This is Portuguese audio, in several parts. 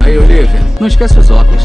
Aí, Olivia, não esquece os óculos.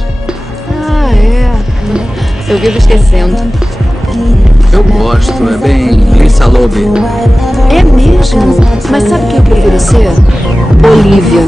Ah, é. Eu vivo esquecendo. Eu gosto, é bem Lisa Lobe. É mesmo? Mas sabe quem eu prefiro ser? Olivia.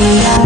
Yeah.